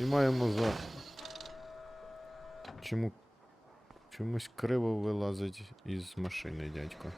І маємо за. Чому. Чомусь криво вилазить із машини, дядько.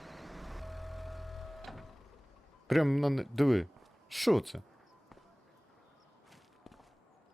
Прям на не. Диви. Що це?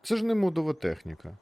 Це ж не модова техніка.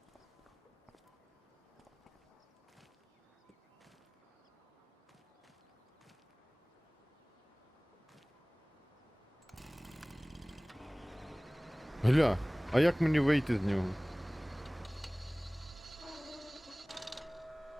Гля, а як мені вийти з нього?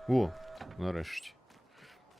О, нарешті.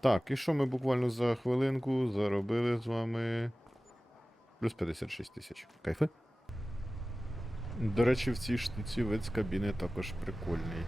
Так, і що ми буквально за хвилинку заробили з вами. Плюс 56 тисяч. Кайфи? До речі, в цій штуці з кабіни також прикольний.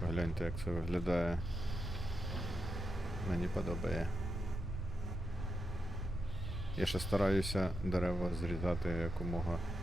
Погляньте, як це виглядає. Мені подобає. Я ще стараюся дерева зрізати якомога